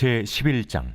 제 11장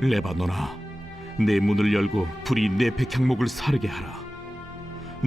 레바노나, 내 문을 열고 불이 내 백향목을 사르게 하라.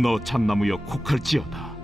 너 참나무여 곡할지어다.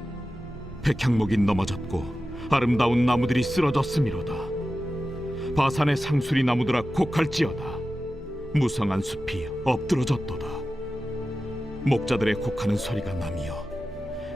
백향목이 넘어졌고 아름다운 나무들이 쓰러졌음이로다. 바산의 상수리 나무들아 곡할지어다. 무성한 숲이 엎드러졌도다. 목자들의 곡하는 소리가 나며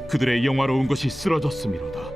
그들의 영화로운 것이 쓰러졌음이로다.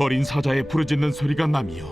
어린 사자의 부르짖는 소리가 나며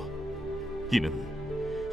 이는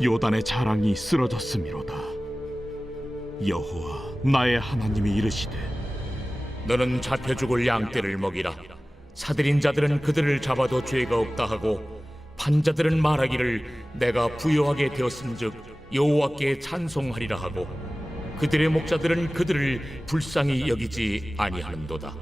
요단의 자랑이 쓰러졌음이로다. 여호와 나의 하나님이 이르시되 너는 잡혀 죽을 양떼를 먹이라. 사들인 자들은 그들을 잡아도 죄가 없다 하고 판자들은 말하기를 내가 부요하게 되었은즉 여호와께 찬송하리라 하고 그들의 목자들은 그들을 불쌍히 여기지 아니하는도다.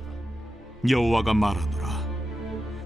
여호와가 말하노라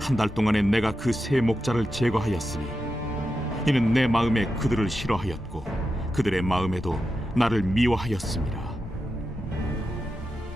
한 달 동안에 내가 그 세 목자를 제거하였으니 이는 내 마음에 그들을 싫어하였고 그들의 마음에도 나를 미워하였습니다.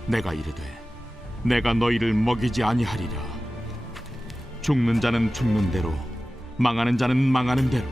내가 이르되 내가 너희를 먹이지 아니하리라. 죽는 자는 죽는 대로 망하는 자는 망하는 대로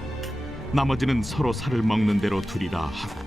나머지는 서로 살을 먹는 대로 두리라 하고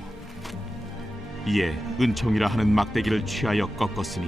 이에 은총이라 하는 막대기를 취하여 꺾었으니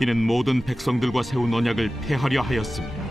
이는 모든 백성들과 세운 언약을 폐하려 하였습니다.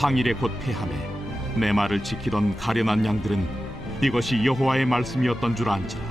당일에 곧 폐함에 내 말을 지키던 가련한 양들은 이것이 여호와의 말씀이었던 줄 안지라.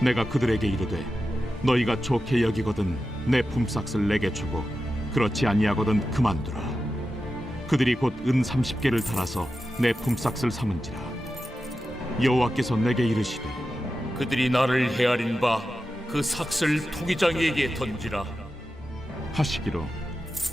내가 그들에게 이르되 너희가 좋게 여기거든 내 품삯을 내게 주고 그렇지 아니하거든 그만두라. 그들이 곧 은 삼십 개를 달아서 내 품삯을 삼은지라. 여호와께서 내게 이르시되 그들이 나를 헤아린 바 그 삭슬 토기장이에게 던지라. 하시기로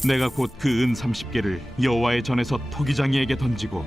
내가 곧 그은 삼십 개를 여호와의 전에서 토기장이에게 던지고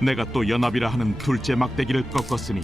내가 또 연합이라 하는 둘째 막대기를 꺾었으니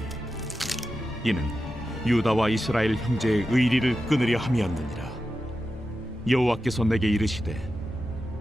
이는 유다와 이스라엘 형제의 의리를 끊으려 함이었느니라 여호와께서 내게 이르시되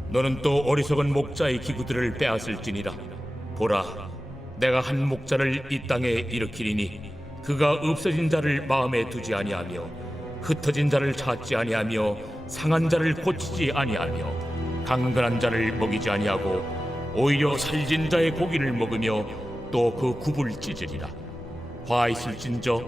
너는 또 어리석은 목자의 기구들을 빼앗을지니라. 보라, 내가 한 목자를 이 땅에 일으키리니 그가 없어진 자를 마음에 두지 아니하며 흩어진 자를 찾지 아니하며 상한 자를 고치지 아니하며 강건한 자를 먹이지 아니하고 오히려 살진 자의 고기를 먹으며 또 그 굽을 찢으리라. 화 있을진저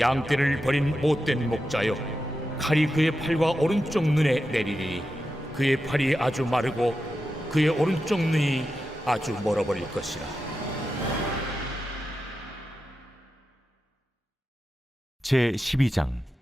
양떼를 버린 못된 목자여 칼이 그의 팔과 오른쪽 눈에 내리리니 그의 팔이 아주 마르고 그의 오른쪽 눈이 아주 멀어버릴 것이라. 제 12장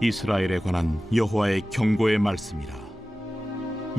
이스라엘에 관한 여호와의 경고의 말씀이라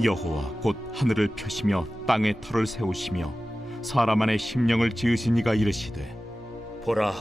여호와 곧 하늘을 펴시며 땅에 터를 세우시며 사람 안에 심령을 지으신 이가 이르시되 보라,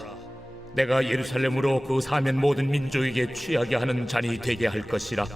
내가 예루살렘으로 그 사면 모든 민족에게 취하게 하는 잔이 되게 할 것이라.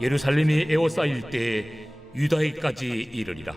예루살렘이 에워싸일 때에 유다에까지 이르리라.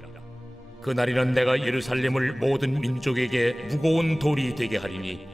그날에는 내가 예루살렘을 모든 민족에게 무거운 돌이 되게 하리니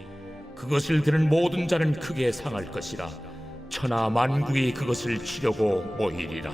그것을 들은 모든 자는 크게 상할 것이라. 천하 만국이 그것을 치려고 모이리라.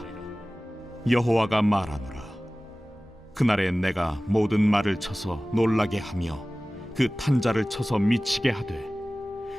여호와가 말하노라 그날에 내가 모든 말을 쳐서 놀라게 하며 그 탄자를 쳐서 미치게 하되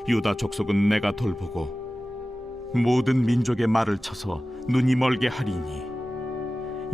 유다 족속은 내가 돌보고 모든 민족의 말을 쳐서 눈이 멀게 하리니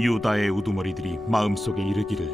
유다의 우두머리들이 마음속에 이르기를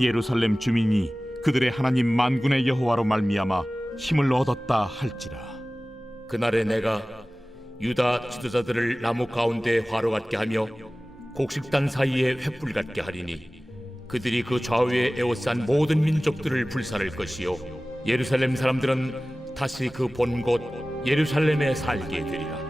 예루살렘 주민이 그들의 하나님 만군의 여호와로 말미암아 힘을 얻었다 할지라 그날에 내가 유다 지도자들을 나무 가운데 화로 같게 하며 곡식단 사이에 횃불 같게 하리니 그들이 그 좌우에 에워싼 모든 민족들을 불살할 것이요 예루살렘 사람들은 다시 그 본 곳 예루살렘에 살게 되리라.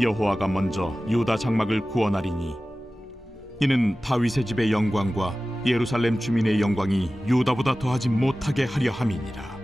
여호와가 먼저 유다 장막을 구원하리니 이는 다윗의 집의 영광과 예루살렘 주민의 영광이 유다보다 더하지 못하게 하려 함이니라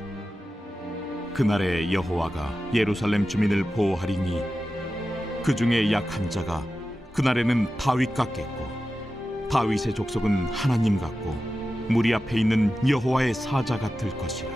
그날에 여호와가 예루살렘 주민을 보호하리니 그 중에 약한 자가 그날에는 다윗 같겠고 다윗의 족속은 하나님 같고 무리 앞에 있는 여호와의 사자 같을 것이라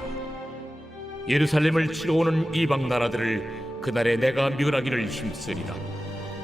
예루살렘을 치러 오는 이방 나라들을 그날에 내가 멸하기를 힘쓰리라.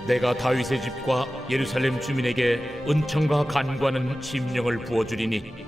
내가 다윗의 집과 예루살렘 주민에게 은총과 간구하는 심령을 부어주리니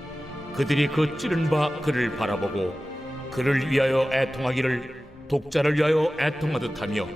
그들이 그 찌른 바 그를 바라보고 그를 위하여 애통하기를 독자를 위하여 애통하듯 하며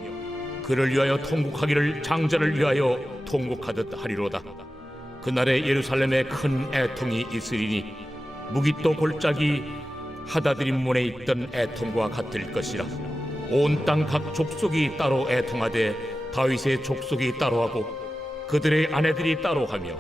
그를 위하여 통곡하기를 장자를 위하여 통곡하듯 하리로다. 그날에 예루살렘에 큰 애통이 있으리니 무기또 골짜기 하다드림 문에 있던 애통과 같을 것이라 온 땅 각 족속이 따로 애통하되 다윗의 족속이 따로 하고 그들의 아내들이 따로 하며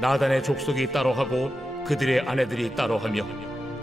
나단의 족속이 따로 하고 그들의 아내들이 따로 하며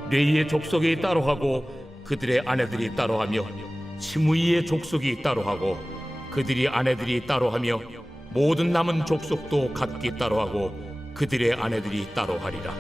레이의 족속이 따로 하고 그들의 아내들이 따로 하며 시므이의 족속이 따로 하고 그들이 아내들이 따로 하며 모든 남은 족속도 각기 따로 하고 그들의 아내들이 따로 하리라.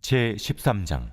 제 13장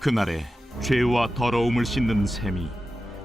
그날에 죄와 더러움을 씻는 셈이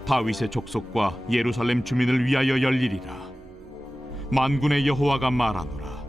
다윗의 족속과 예루살렘 주민을 위하여 열리리라 만군의 여호와가 말하노라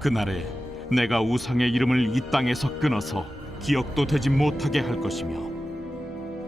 그날에 내가 우상의 이름을 이 땅에서 끊어서 기억도 되지 못하게 할 것이며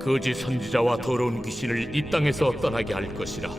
거짓 선지자와 더러운 귀신을 이 땅에서 떠나게 할 것이라.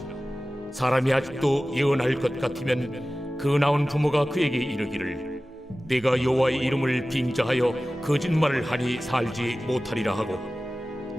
사람이 아직도 예언할 것 같으면 그 나온 부모가 그에게 이르기를 내가 여호와의 이름을 빙자하여 거짓말을 하니 살지 못하리라 하고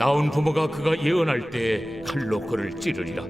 나온 부모가 그가 예언할 때 칼로 그를 찌르리라.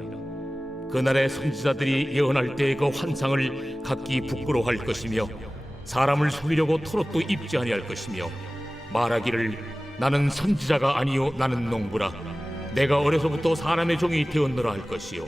그날에 선지자들이 예언할 때그 환상을 각기 부끄러워할 것이며 사람을 속이려고 토롯도 입지 아니할 것이며 말하기를 나는 선지자가 아니요 나는 농부라. 내가 어려서부터 사람의 종이 되었노라 할 것이요.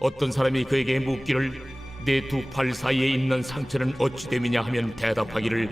어떤 사람이 그에게 묻기를 내 두 팔 사이에 있는 상처는 어찌 됨이냐 하면 대답하기를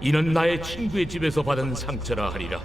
이는 나의 친구의 집에서 받은 상처라 하리라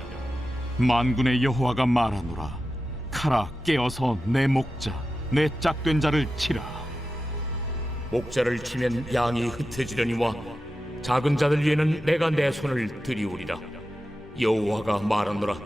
만군의 여호와가 말하노라. 카라 깨어서 내 목자 내 짝된 자를 치라. 목자를 치면 양이 흩어지려니와 작은 자들 위에는 내가 내 손을 들이우리라. 여호와가 말하노라.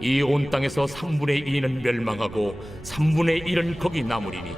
이 온 땅에서 3분의 2는 멸망하고 3분의 1은 거기 남으리니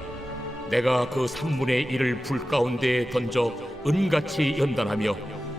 내가 그 3분의 1을 불 가운데에 던져 은같이 연단하며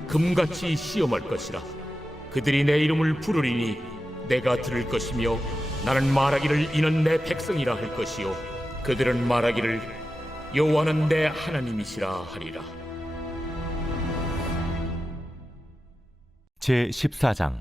금같이 시험할 것이라. 그들이 내 이름을 부르리니 내가 들을 것이며 나는 말하기를 이는 내 백성이라 할 것이요. 그들은 말하기를 여호와는 내 하나님이시라 하리라. 제 14장.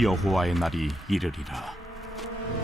여호와의 날이 이르리라.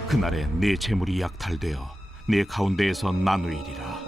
그날에 내 재물이 약탈되어 내 가운데에서 나누이리라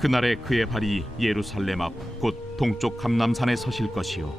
그날에 그의 발이 예루살렘 앞 곧 동쪽 감남산에 서실 것이요.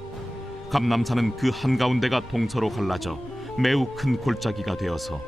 감남산은 그 한가운데가 동서로 갈라져 매우 큰 골짜기가 되어서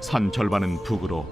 산 절반은 북으로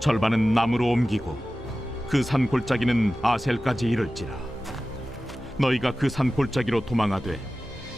절반은 남으로 옮기고 그 산 골짜기는 아셀까지 이를지라. 너희가 그 산 골짜기로 도망하되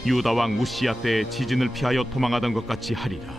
유다 왕 우시야 때의 지진을 피하여 도망하던 것 같이 하리라.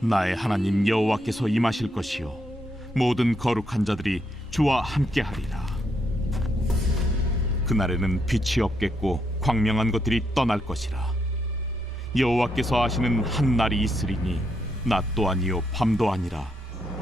나의 하나님 여호와께서 임하실 것이요 모든 거룩한 자들이 주와 함께하리라. 그날에는 빛이 없겠고 광명한 것들이 떠날 것이라. 여호와께서 하시는 한 날이 있으리니 낮도 아니요 밤도 아니라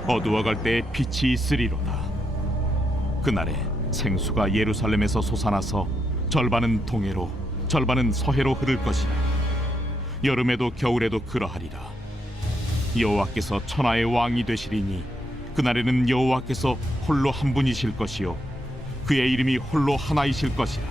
어두워갈 때에 빛이 있으리로다. 그날에 생수가 예루살렘에서 솟아나서 절반은 동해로 절반은 서해로 흐를 것이라. 여름에도 겨울에도 그러하리라. 여호와께서 천하의 왕이 되시리니 그날에는 여호와께서 홀로 한 분이실 것이요. 그의 이름이 홀로 하나이실 것이라.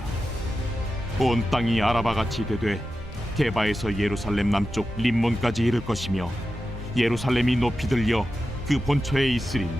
온 땅이 아라바 같이 되되 게바에서 예루살렘 남쪽 림몬까지 이를 것이며 예루살렘이 높이 들려 그 본처에 있으리니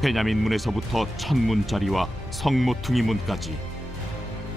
베냐민 문에서부터 천문짜리와 성모퉁이 문까지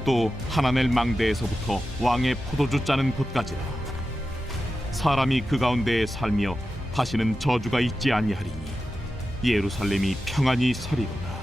또 하나넬 망대에서부터 왕의 포도주 짜는 곳까지라. 사람이 그 가운데에 살며 다시는 저주가 있지 아니하리니 예루살렘이 평안히 서리로다.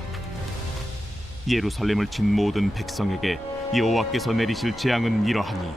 예루살렘을 친 모든 백성에게 여호와께서 내리실 재앙은 이러하니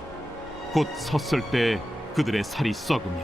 곧 섰을 때 그들의 살이 썩으며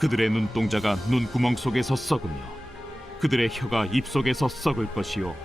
그들의 눈동자가 눈구멍 속에서 썩으며 그들의 혀가 입 속에서 썩을 것이요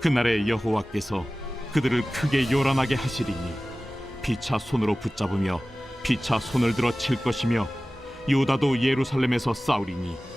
그날에 여호와께서 그들을 크게 요란하게 하시리니 피차 손으로 붙잡으며 피차 손을 들어 칠 것이며 유다도 예루살렘에서 싸우리니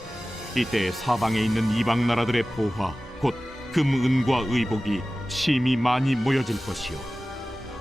이때 사방에 있는 이방 나라들의 보화 곧 금 은과 의복이 심히 많이 모여질 것이요.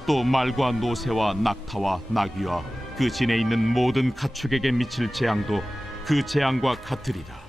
또 말과 노새와 낙타와 나귀와 그 진에 있는 모든 가축에게 미칠 재앙도 그 재앙과 같으리라.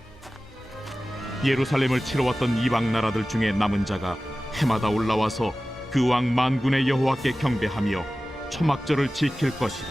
예루살렘을 치러 왔던 이방 나라들 중에 남은 자가 해마다 올라와서 그 왕 만군의 여호와께 경배하며 초막절을 지킬 것이라.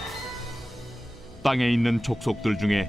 땅에 있는 족속들 중에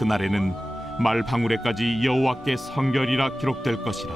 그날에는 말 방울에까지 여호와께 성결이라 기록될 것이라.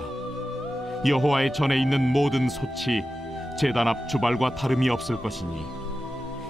여호와의 전에 있는 모든 소치 제단 앞 주발과 다름이 없을 것이니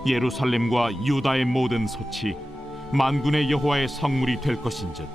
예루살렘과 유다의 모든 소치 만군의 여호와의 성물이 될 것인즉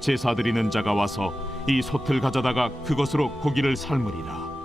제사 드리는 자가 와서 이 솥을 가져다가 그것으로 고기를 삶으리라.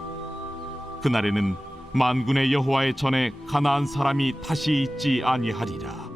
그날에는 만군의 여호와의 전에 가나안 사람이 다시 있지 아니하리라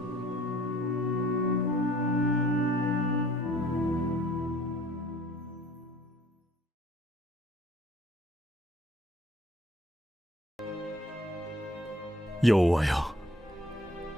여호와여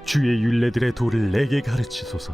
주의 율례들의 도를 내게 가르치소서.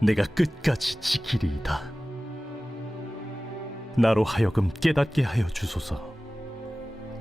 내가 끝까지 지키리이다. 나로 하여금 깨닫게 하여 주소서.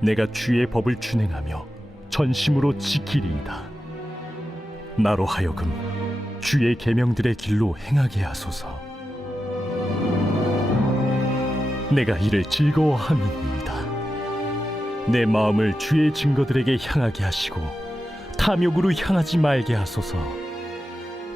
내가 주의 법을 준행하며 전심으로 지키리이다. 나로 하여금 주의 계명들의 길로 행하게 하소서. 내가 이를 즐거워함이니이다 내 마음을 주의 증거들에게 향하게 하시고 탐욕으로 향하지 말게 하소서.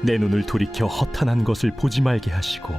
내 눈을 돌이켜 허탄한 것을 보지 말게 하시고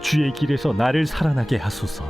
주의 길에서 나를 살아나게 하소서.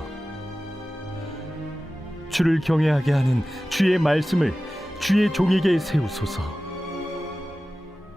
주를 경외하게 하는 주의 말씀을 주의 종에게 세우소서.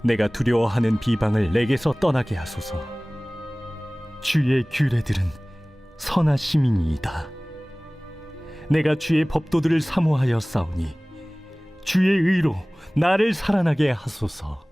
내가 두려워하는 비방을 내게서 떠나게 하소서. 주의 규례들은 선하심이니이다. 내가 주의 법도들을 사모하여 싸우니 주의 의로 나를 살아나게 하소서.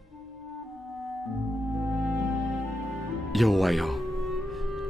여호와여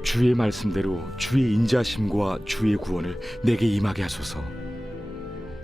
주의 말씀대로 주의 인자심과 주의 구원을 내게 임하게 하소서.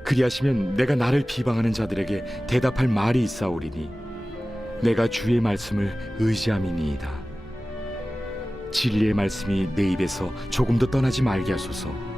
그리하시면 내가 나를 비방하는 자들에게 대답할 말이 있사오리니 내가 주의 말씀을 의지함이니이다. 진리의 말씀이 내 입에서 조금도 떠나지 말게 하소서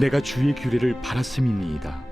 내가 주의 규례를 바랐음이니이다.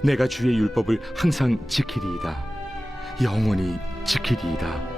내가 주의 율법을 항상 지키리이다. 영원히 지키리이다.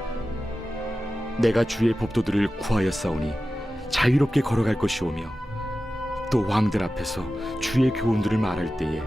내가 주의 법도들을 구하여 싸우니 자유롭게 걸어갈 것이오며 또 왕들 앞에서 주의 교훈들을 말할 때에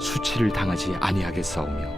수치를 당하지 아니하겠사오며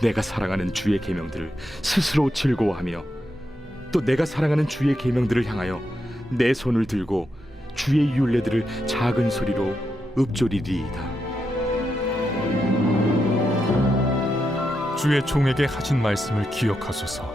내가 사랑하는 주의 계명들을 스스로 즐거워하며 또 내가 사랑하는 주의 계명들을 향하여 내 손을 들고 주의 율례들을 작은 소리로 읊조리리이다 주의 종에게 하신 말씀을 기억하소서.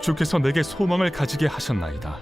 주께서 내게 소망을 가지게 하셨나이다.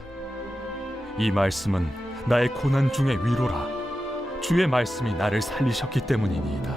이 말씀은 나의 고난 중의 위로라. 주의 말씀이 나를 살리셨기 때문이니이다.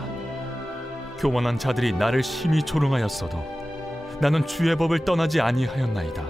교만한 자들이 나를 심히 조롱하였어도 나는 주의 법을 떠나지 아니하였나이다.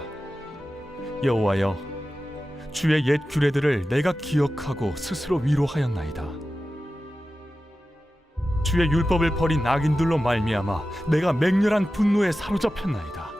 여호와여, 주의 옛 규례들을 내가 기억하고 스스로 위로하였나이다. 주의 율법을 버린 악인들로 말미암아 내가 맹렬한 분노에 사로잡혔나이다.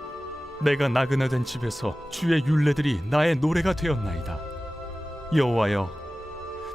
내가 나그네된 집에서 주의 율례들이 나의 노래가 되었나이다. 여호와여,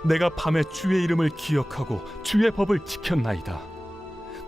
내가 밤에 주의 이름을 기억하고 주의 법을 지켰나이다.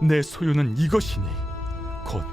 내 소유는 이것이니 곧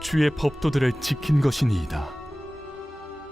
주의 법도들을 지킨 것이니이다.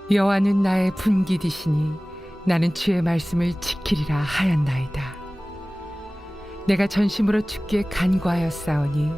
여호와는 나의 분기디시니 나는 주의 말씀을 지키리라 하였나이다. 내가 전심으로 주께 간구하였사오니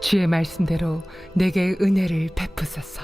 주의 말씀대로 내게 은혜를 베푸소서.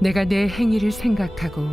내가 내 행위를 생각하고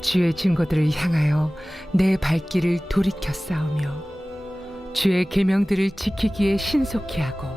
주의 증거들을 향하여 내 발길을 돌이켜 싸우며 주의 계명들을 지키기에 신속히 하고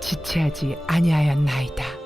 지체하지 아니하였나이다.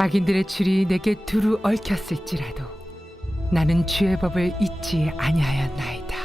악인들의 줄이 내게 두루 얽혔을지라도 나는 주의 법을 잊지 아니하였나이다.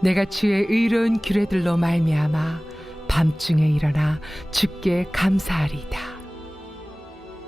내가 주의 의로운 규례들로 말미암아 밤중에 일어나 주께 감사하리이다.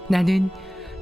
나는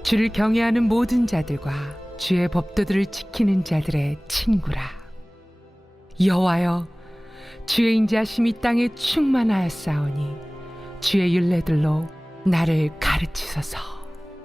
주를 경외하는 모든 자들과 주의 법도들을 지키는 자들의 친구라. 여호와여, 주의 인자심이 땅에 충만하였사오니 주의 윤례들로 나를 가르치소서.